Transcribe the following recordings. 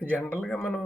జనరల్‌గా మనం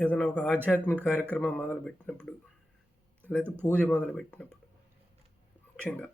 ఏదైనా ఒక ఆధ్యాత్మిక కార్యక్రమం మొదలుపెట్టినప్పుడు, లేదా పూజ మొదలుపెట్టినప్పుడు ముఖ్యంగా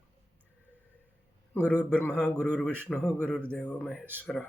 గురుర్బ్రహ్మ, గురుర్విష్ణుః, దేవ మహేశ్వరः,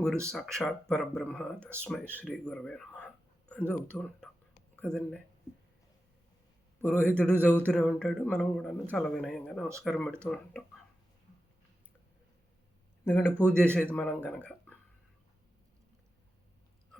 గురు సాక్షాత్ పరబ్రహ్మ తస్మై శ్రీ గురవే నమ అని చదువుతూ ఉంటాం కదండి పురోహితుడు చదువుతూనే ఉంటాడు. మనం కూడా చాలా వినయంగా నమస్కారం పెడుతూ ఉంటాం. ఎందుకంటే పూజ చేసేది మనం కనుక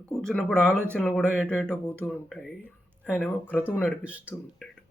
కూర్చున్నప్పుడు ఆలోచనలు కూడా ఏటో ఏటో పోతూ ఉంటాయి. ఆయనేమో క్రతువు నడిపిస్తూ ఉంటాడు.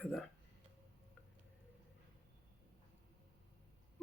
కదా!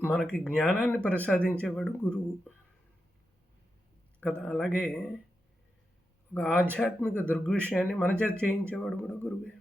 మనకి జ్ఞానాన్ని ప్రసాదించేవాడు గురువు. కదా! అలాగే ఒక ఆధ్యాత్మిక దృగ్విషయాన్ని మన చేత చేయించేవాడు కూడా గురువే.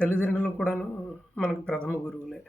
తల్లిదండ్రులు కూడాను మనకు ప్రథమ గురువులే.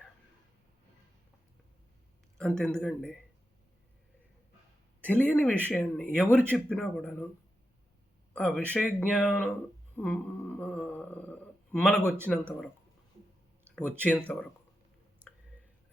అంతెందుకండి. తెలియని విషయాన్ని ఎవరు చెప్పినా కూడాను, ఆ విషయ జ్ఞానం మనకు వచ్చినంత వరకు, వచ్చేంత వరకు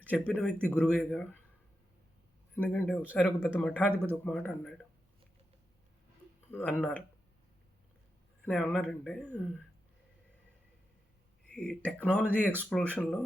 చెప్పిన వ్యక్తి గురువేగా. ఎందుకంటే ఒకసారి ఒక పెద్ద మఠాధిపతి ఒక మాట అన్నాడు. అన్నారు. అన్నారంటే ఈ టెక్నాలజీ ఎక్స్‌ప్లోషన్‌లో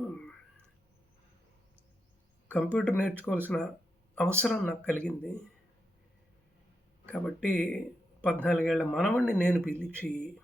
కంప్యూటర్ నేర్చుకోవాల్సిన అవసరం నాకు కలిగింది. కాబట్టి పద్నాలుగేళ్ళ మనవణ్ణి నేను పిలిచి,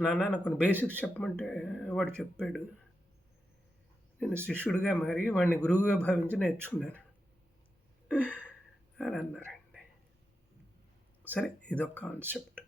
నాన్న నాకు కొన్ని బేసిక్స్ చెప్పమంటే వాడు చెప్పాడు. నేను శిష్యుడిగా మారి వాడిని గురువుగా భావించి నేర్చుకున్నాను. అని అన్నారండి. సరే ఇదొక కాన్సెప్ట్.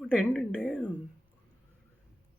ఒకటి ఏంటంటే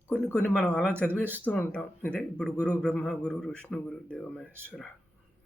కొన్ని కొన్ని మనం అలా చదివేస్తూ ఉంటాం. ఇదే ఇప్పుడు గురువు బ్రహ్మ, గురువు విష్ణు, గురుర్దేవో దేవమహేశ్వర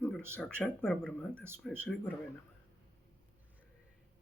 గురు సాక్షాత్ పరబ్రహ్మ తస్మై శ్రీ గురవే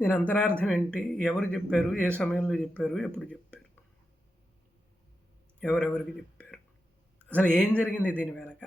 దీని అంతరార్థం ఏంటి? ఎవరు చెప్పారు? ఏ సమయంలో చెప్పారు? ఎప్పుడు చెప్పారు? ఎవరెవరికి చెప్పారు? అసలు ఏం జరిగింది దీని వెనక?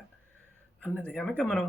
అన్నది కనుక మనం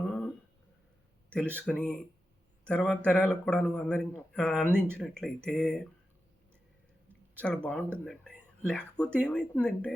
తెలుసుకొని, తర్వాత తరాలకు కూడా నువ్వు అందరి అందించినట్లయితే చాలా బాగుంటుందండి లేకపోతే ఏమైతుందంటే,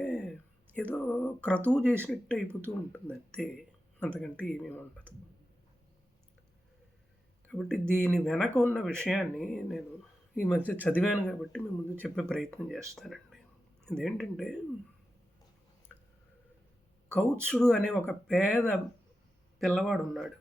ఏదో క్రతువు చేసినట్టు అయిపోతూ ఉంటుంది అంతే. అంతకంటే ఏమీ ఉండదు. కాబట్టి దీని వెనక ఉన్న విషయాన్ని నేను ఈ మధ్య చదివాను కాబట్టి మీ ముందు చెప్పే ప్రయత్నం చేస్తానండి. ఇదేంటంటే కౌత్సుడు అనే ఒక పేద పిల్లవాడున్నాడు.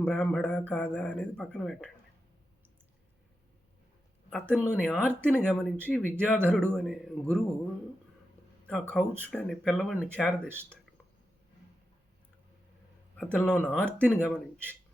బ్రాహ్మడా? కాదా? అనేది పక్కన పెట్టండి. అతనిలోని ఆర్తిని గమనించి విద్యాధరుడు అనే గురువు ఆ కౌత్సుడు అనే పిల్లవాడిని చేరదీస్తాడు. అతనిలో ఉన్న ఆర్తిని గమనించి.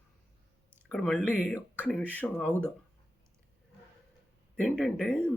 ఇక్కడ మళ్ళీ ఒక్క నిమిషం ఆగుదాం. ఏంటంటే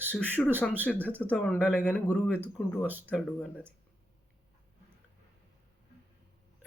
శిష్యుడు సంసిద్ధతతో ఉండాలి కానీ గురువు వెతుక్కుంటూ వస్తాడు అన్నది.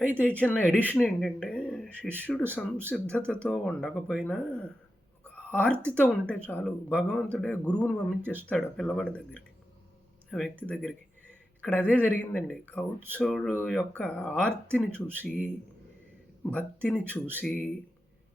అయితే చిన్న ఎడిషన్ ఏంటంటే, శిష్యుడు సంసిద్ధతతో ఉండకపోయినా, ఒక ఆర్తితో ఉంటే చాలు భగవంతుడే గురువుని పంపించేస్తాడు ఆ పిల్లవాడి దగ్గరికి. ఆ వ్యక్తి దగ్గరికి. ఇక్కడ అదే జరిగిందండి. కౌత్సుడు యొక్క ఆర్తిని చూసి, భక్తిని చూసి,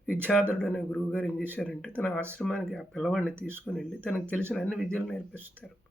విద్యాధరుడు అనే గురువుగారు ఏం చేశారంటే, తన ఆశ్రమానికి ఆ పిల్లవాడిని తీసుకుని వెళ్ళి తనకు తెలిసిన అన్ని విద్యలు నేర్పిస్తారు.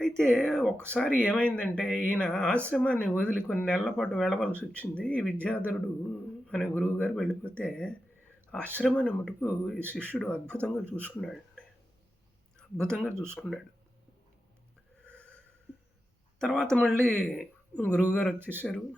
అయితే ఒకసారి ఏమైందంటే, ఈయన ఆశ్రమాన్ని వదిలి కొన్ని నెలల పాటు వెళ్ళవలసి వచ్చింది ఈ విద్యాధరుడు అనే గురువుగారు వెళ్ళిపోతే, ఆశ్రమాన్ని మటుకు ఈ శిష్యుడు అద్భుతంగా చూసుకున్నాడండి. అద్భుతంగా చూసుకున్నాడు. తర్వాత మళ్ళీ గురువుగారు వచ్చేసారు.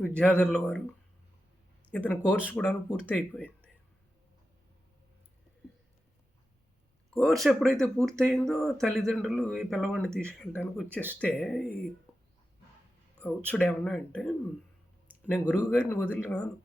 విద్యాధరుల వారు. ఇతని కోర్స్ కూడా పూర్తి అయిపోయింది. కోర్స్ ఎప్పుడైతే పూర్తయిందో తల్లిదండ్రులు ఈ పిల్లవాడిని తీసుకెళ్ళడానికి వచ్చేస్తే, ఈ కౌత్సుడు ఏమన్నాడంటే, నేను గురువుగారిని వదిలి రాను.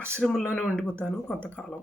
ఆశ్రమంలోనే ఉండిపోతాను కొంతకాలం.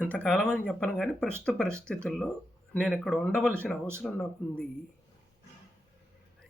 ఇంతకాలం అని చెప్పను కానీ ప్రస్తుత పరిస్థితుల్లో నేను ఇక్కడ ఉండవలసిన అవసరం నాకుంది.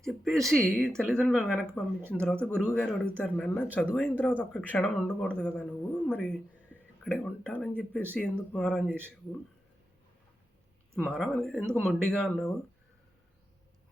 చెప్పేసి తల్లిదండ్రులు వెనక్కి పంపించిన తర్వాత గురువుగారు అడుగుతారు, నాన్న చదువైన తర్వాత ఒక్క క్షణం ఉండకూడదు కదా నువ్వు. మరి ఇక్కడే ఉంటానని చెప్పేసి ఎందుకు మారం చేసావు మారం ఎందుకు మొండిగా అన్నావు?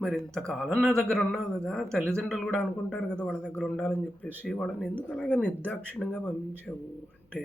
మరి ఇంతకాలం నా దగ్గర ఉన్నావు కదా! తల్లిదండ్రులు కూడా అనుకుంటారు కదా వాళ్ళ దగ్గర ఉండాలని చెప్పేసి. వాళ్ళని ఎందుకు అలాగా నిర్దాక్షిణ్యంగా పంపించావు? అంటే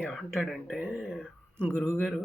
ఏమంటాడంటే గురువుగారు,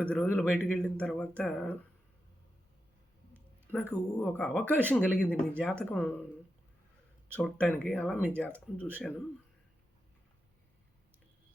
కొద్ది రోజులు బయటికెళ్ళిన తర్వాత నాకు ఒక అవకాశం కలిగింది మీ జాతకం చూడటానికి. అలా మీ జాతకం చూశాను.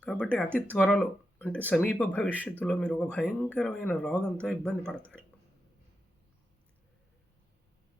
కాబట్టి అతి త్వరలో అంటే సమీప భవిష్యత్తులో మీరు ఒక భయంకరమైన రోగంతో ఇబ్బంది పడతారు.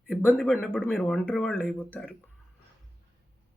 ఇబ్బంది పడినప్పుడు మీరు ఒంటరి వాళ్ళు అయిపోతారు.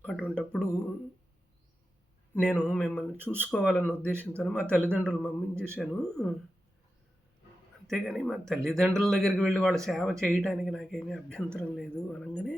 అటువంటప్పుడు నేను మిమ్మల్ని చూసుకోవాలన్న ఉద్దేశంతో మా తల్లిదండ్రులు పంపించేశాను అంతేగాని మా తల్లిదండ్రుల దగ్గరికి వెళ్ళి వాళ్ళ సేవ చేయడానికి నాకేమీ అభ్యంతరం లేదు అనగానే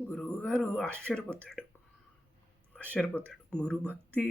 గురువుగారు ఆశ్చర్యపోతాడు. ఆశ్చర్యపోతాడు. గురుభక్తి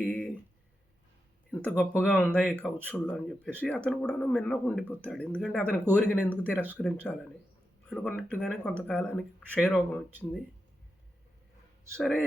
ఇంత గొప్పగా ఉందా ఈ కౌత్సుల్లో అని చెప్పేసి అతను కూడా మిన్నకు ఉండిపోతాడు. ఎందుకంటే అతని కోరికను ఎందుకు తిరస్కరించాలని అనుకున్నట్టుగానే కొంతకాలానికి క్షయరోగం వచ్చింది. సరే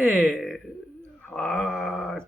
ఆ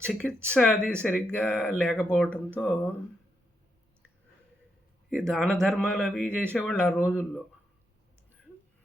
చికిత్స అది సరిగ్గా లేకపోవడంతో ఈ దాన ధర్మాలు అవి చేసేవాళ్ళు ఆ రోజుల్లో.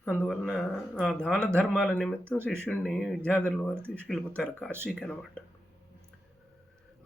అందువలన ఆ దాన ధర్మాల నిమిత్తం శిష్యుడిని విద్యార్థుల వారు తీసుకెళ్ళిపోతారు కాశీకి అనమాట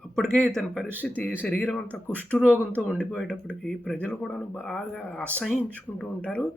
అప్పటికే ఇతని పరిస్థితి శరీరం అంతా కుష్ఠరోగంతో ఉండిపోయేటప్పటికి ప్రజలు కూడాను బాగా అసహించుకుంటూ ఉంటారు.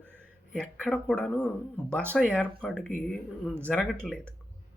ఎక్కడ కూడాను బస ఏర్పాటుకి జరగట్లేదు.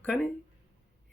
కానీ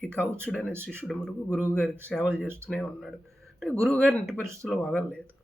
ఈ కౌచుడు అనే శిష్యుడు మటుకు గురువుగారికి సేవలు చేస్తూనే ఉన్నాడు. అంటే గురువుగారి ఇంటి పరిస్థితుల్లో వదలలేదు.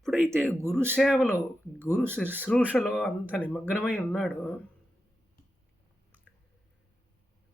ఎప్పుడైతే గురు సేవలో గురు శుశ్రూషలో అంత నిమగ్నమై ఉన్నాడో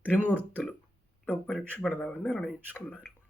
త్రిమూర్తులు ఒక పరీక్ష పెడదామని నిర్ణయించుకున్నారు.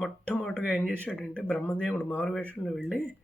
మొట్టమొదటిగా ఏం చేశాడంటే బ్రహ్మదేవుడు మారువేషంలో వెళ్ళి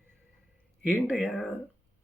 ఏంటయ్యా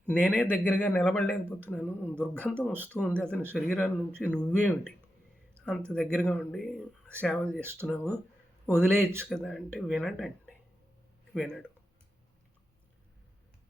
నేనే దగ్గరగా నిలబడలేకపోతున్నాను. దుర్గంధం వస్తూ ఉంది. అతని శరీరాన్ని నుంచి నువ్వేమిటి? అంత దగ్గరగా ఉండి సేవలు చేస్తున్నావు. వదిలేయచ్చు కదా అంటే వినడండి. వినడు.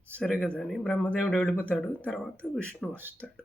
సరే కదా అని బ్రహ్మదేవుడు వెళ్ళిపోతాడు తర్వాత విష్ణు వస్తాడు.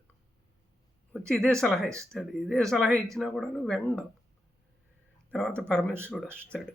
వచ్చి ఇదే సలహా ఇస్తాడు. ఇదే సలహా ఇచ్చినా కూడా వెండవు తర్వాత పరమేశ్వరుడు వస్తాడు.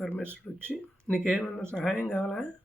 పరమేశ్వరుడు వచ్చి నీకేమన్నా సహాయం కావాలా? అంటే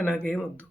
నాకేమొద్దు.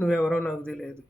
నువ్వెవరో నాకు తెలియదు.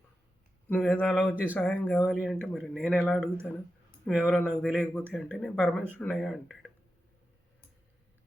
నువ్వేదో అలా వచ్చి సహాయం కావాలి అంటే మరి నేను ఎలా అడుగుతాను? నువ్వెవరో నాకు తెలియకపోతే అంటే నేను పరమేశ్వరుడు అయ్యా అంటాడు.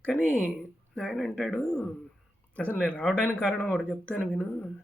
కానీ ఆయన అంటాడు అసలు నేను రావడానికి కారణం వాడు చెప్తాను విను.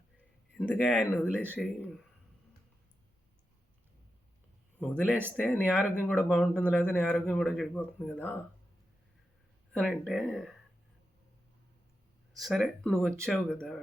ఎందుకే ఆయన వదిలేసి? వదిలేస్తే నీ ఆరోగ్యం కూడా బాగుంటుంది లేదా నీ ఆరోగ్యం కూడా చెడిపోతుంది కదా? అని అంటే సరే నువ్వు వచ్చావు కదా.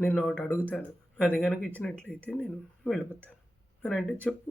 నిన్ను ఒకటి అడుగుతాను. అది కనుక ఇచ్చినట్లయితే నేను వెళ్ళిపోతాను. అని అంటే చెప్పు.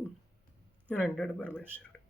అని అంటాడు పరమేశ్వరుడు.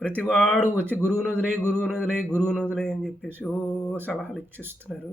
ప్రతివాడు వచ్చి గురువును వదిలే గురువును వదిలే గురువును వదిలే అని చెప్పేసి ఓ సలహాలు ఇచ్చేస్తున్నారు.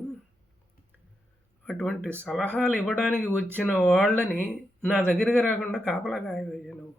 అటువంటి సలహాలు ఇవ్వడానికి వచ్చిన వాళ్ళని నా దగ్గరికి రాకుండా కాపలా గాయవయ్యా నువ్వు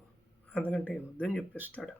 అందుకంటే ఏమొద్దని చెప్పిస్తాడు.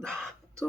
దాంతో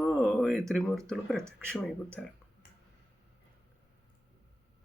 ఈ త్రిమూర్తులు ప్రత్యక్షం అయిపోతారు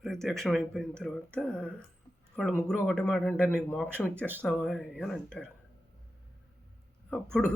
ప్రత్యక్షం అయిపోయిన తర్వాత వాళ్ళు ముగ్గురు ఒకటి మాట అంటారు నీకు మోక్షం ఇచ్చేస్తావా అని అంటారు. అప్పుడు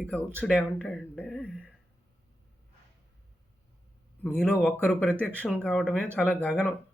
ఈ కౌత్సుడు ఏమంటాడంటే మీలో ఒక్కరు ప్రత్యక్షం కావడమే చాలా గగనం.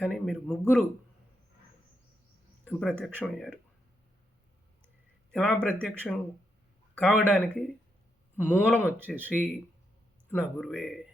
కానీ మీరు ముగ్గురు ప్రత్యక్షమయ్యారు. ఇలా ప్రత్యక్షం కావడానికి మూలం వచ్చేసి నా గురువే.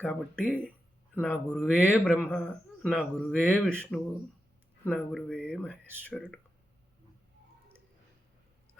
కాబట్టి నా గురువే బ్రహ్మ నా గురువే విష్ణువు నా గురువే మహేశ్వరుడు.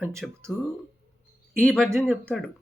అని చెబుతూ ఈ పద్యం చెప్తాడు.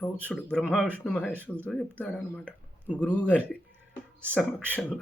కౌత్సుడు బ్రహ్మ విష్ణు మహేశ్వరులతో చెప్తాడు అనమాట గురువు గారి సమక్షంలో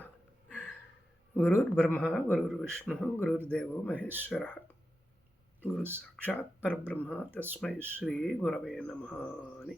గురుర్ విష్ణు గురుర్దేవో మహేశ్వర. గురు సాక్షాత్ పరబ్రహ్మ తస్మై శ్రీ గురవే నమ అని.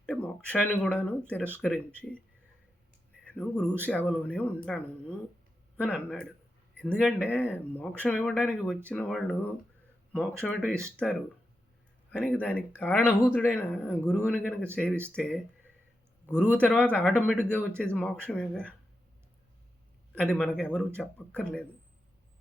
అంటే మోక్షాన్ని కూడాను తిరస్కరించి నేను గురువు సేవలోనే ఉంటాను అని అన్నాడు. ఎందుకంటే మోక్షం ఇవ్వడానికి వచ్చిన వాళ్ళు మోక్షమేటో ఇస్తారు. కానీ దానికి కారణభూతుడైన గురువుని కనుక సేవిస్తే గురువు తర్వాత ఆటోమేటిక్గా వచ్చేది మోక్షమేగా? అది మనకు ఎవరు చెప్పక్కర్లేదు.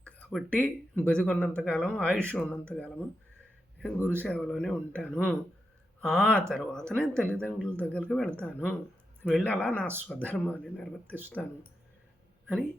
కాబట్టి బతికున్నంతకాలం ఆయుష్ ఉన్నంతకాలము నేను గురుసేవలోనే ఉంటాను. ఆ తర్వాత నేను తల్లిదండ్రుల దగ్గరికి వెళ్తాను. వెళ్ళి అలా నా స్వధర్మాన్ని నిర్వర్తిస్తాను అని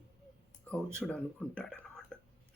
కౌత్సుడు అనుకుంటాడనమాట.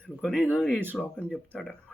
అనుకొని ఈ శ్లోకం చెప్తాడనమాట.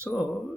సో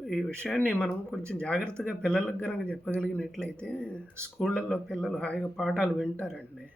ఈ విషయాన్ని మనం కొంచెం జాగ్రత్తగా పిల్లలకు కనుక చెప్పగలిగినట్లయితే స్కూళ్ళల్లో పిల్లలు హాయిగా పాఠాలు వింటారండి.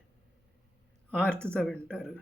ఆర్తితో వింటారు.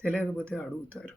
తెలియకపోతే అడుగుతారు.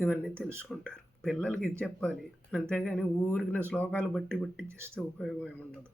ఇవన్నీ తెలుసుకుంటారు. పిల్లలకి ఇది చెప్పాలి. అంతేగాని ఊరికిన శ్లోకాలు బట్టి బట్టి చేస్తే ఉపయోగం ఏమి ఉండదు.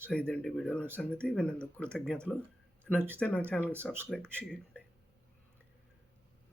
సో ఇదండి వీడియోలో సంగతి. విన్నందుకు కృతజ్ఞతలు. నచ్చితే నా ఛానల్కి సబ్స్క్రైబ్ చేయండి.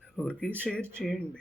నలుగురికి షేర్ చేయండి.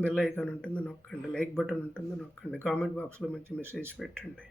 బెల్ ఐకాన్ ఉంటుంది నొక్కండి లైక్ బటన్ ఉంటుంది నొక్కండి కామెంట్ బాక్స్లో మంచి మెసేజ్ పెట్టండి.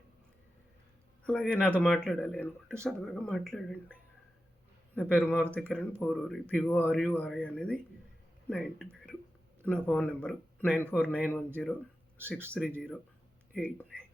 అలాగే నాతో మాట్లాడాలి అనుకుంటే సరదాగా మాట్లాడండి. నా పేరు మారుతి కిరణ్ పోరూరి పిఓఆర్యుఆర్ఐ అనేది నా ఇంటి పేరు. నా phone number nine four nine one zero six three zero eight nine.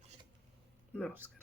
నమస్కారం.